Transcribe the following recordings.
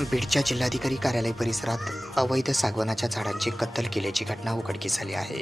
बीडच्या जिल्हाधिकारी कार्यालय परिसरात अवैध सागवनाच्या झाडांची कत्तल केल्याची घटना उघडकीस आली आहे.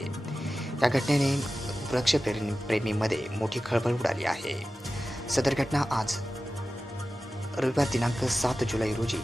या घटनेने वृक्षप्रेमी प्रेमीमध्ये मोठी खळबळ उडाली आहे. सदर घटना आज रविवार दिनांक सात जुलै रोजी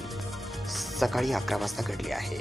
सकाळी अकरा वाजता घडली आहे.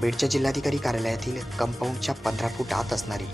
बीडच्या जिल्हाधिकारी कार्यालयातील कंपाऊंडच्या पंधरा फूट आत असणारी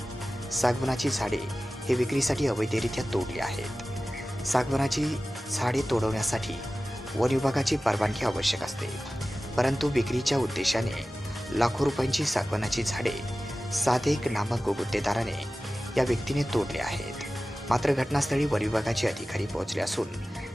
सागवनाची झाडे हे विक्रीसाठी अवैधरित्या तोडली आहेत. सागवनाची झाडे तोडवण्यासाठी वन विभागाची परवानगी आवश्यक असते. परंतु विक्रीच्या उद्देशाने लाखो रुपयांची सागवनाची झाडे साधेक नामक गुत्तेदाराने या व्यक्तीने तोडले आहेत. मात्र घटनास्थळी वन विभागाचे अधिकारी पोहोचले असून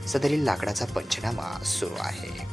सदरील लाकडाचा पंचनामा सुरू आहे.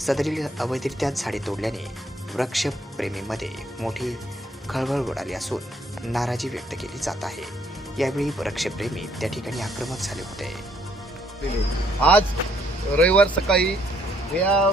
सदरील अवैधरित्या झाडे तोडल्याने वृक्षप्रेमीमध्ये मोठी खळबळ उडाली असून नाराजी व्यक्त केली जात आहे. यावेळी वृक्षप्रेमी त्या ठिकाणी आक्रमक झाले होते. आज रविवार सकाळी या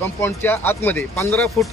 कंपाऊंडच्या आतमध्ये पंधरा फूट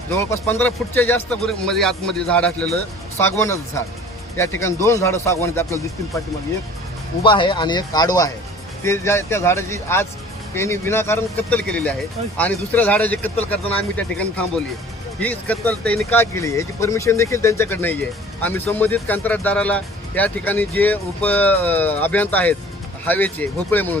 जवळपास पंधरा फूटच्या जास्त मध्ये आतमध्ये झाड असलेलं सागवानाचं झाड. या ठिकाणी दोन झाडं सागवानाचे आपल्याला दिसतील पाठीमागे. एक उभा आहे आणि एक आडवा आहे. ते ज्या त्या झाडाची आज त्यांनी विनाकारण कत्तल केलेली आहे आणि दुसऱ्या झाडाची कत्तल करताना आम्ही त्या ठिकाणी थांबवली ही कत्तल त्यांनी का केली याची परमिशन देखील त्यांच्याकडे नाही आहे. आम्ही संबंधित कंत्राटदाराला या ठिकाणी जे उप अभियंता आहेत हायवेचे भोपळे म्हणून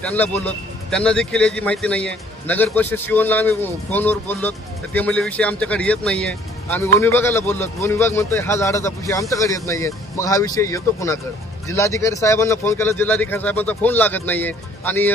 त्यांना बोललो. त्यांना देखील याची माहिती नाही आहे नगर परिषद शिवणला आम्ही फोनवर बोललो तर ते म्हणले विषय आमच्याकडे येत नाही आहे आम्ही वन विभागाला बोललो वन विभाग म्हणतोय हा झाडाचा विषय आमच्याकडे येत नाही आहे मग हा विषय येतो कुणाकडे? जिल्हाधिकारी साहेबांना फोन केला जिल्हाधिकारी साहेबांचा फोन लागत नाही आहे आणि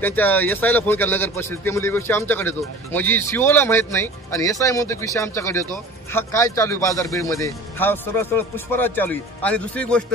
त्यांच्या एस आयला फोन केला नगर परिषद. ते म्हणजे विषय आमच्याकडे येतो. म्हणजे सीओला माहीत नाही आणि एस आय म्हणतो विषय आमच्याकडे येतो. हा काय चालू आहे बाजारपेठमध्ये हा सरळ सरळ पुष्पराज चालू आहे. आणि दुसरी गोष्ट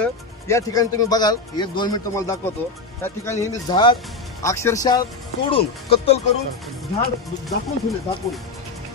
या ठिकाणी तुम्ही बघाल एक दोन मिनिट तुम्हाला दाखवतो. त्या ठिकाणी हे झाड अक्षरशः तोडून कत्तल करून झाड झाकून ठेवले झाकून.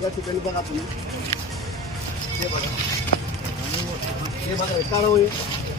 या ठिकाणी बघा तुम्ही. हे बघा. हे बघा हे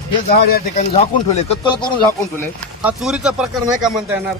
हे झाड या ठिकाणी झाकून ठेवले कत्तल करून झाकून ठेवले. हा चोरीचा प्रकार नाही का म्हणता येणार?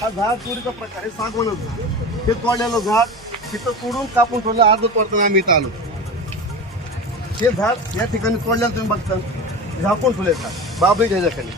हा झाड चोरीचा प्रकार हे सागवानच झाड हे तोडलेलं झाड तिथं तोडून कापून ठेवलं अर्ध तोडताना आम्ही इथं आलो. हे झाड या ठिकाणी तोडल्याला तुम्ही बघता झाकून ठेवले झाड. बाबाई ह्याच्याखाली.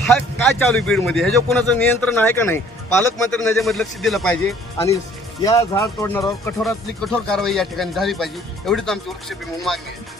हा काय चालू आहे बीडमध्ये? ह्याच्यावर कोणाचं नियंत्रण आहे का नाही? पालकमंत्र्यांनी ह्याच्यामध्ये लक्ष दिलं पाहिजे आणि या झाड तोडणाऱ्यावर कठोरातली कठोर कारवाई या ठिकाणी झाली पाहिजे. एवढीच आमची वृक्षप्रेमी मागणी आहे.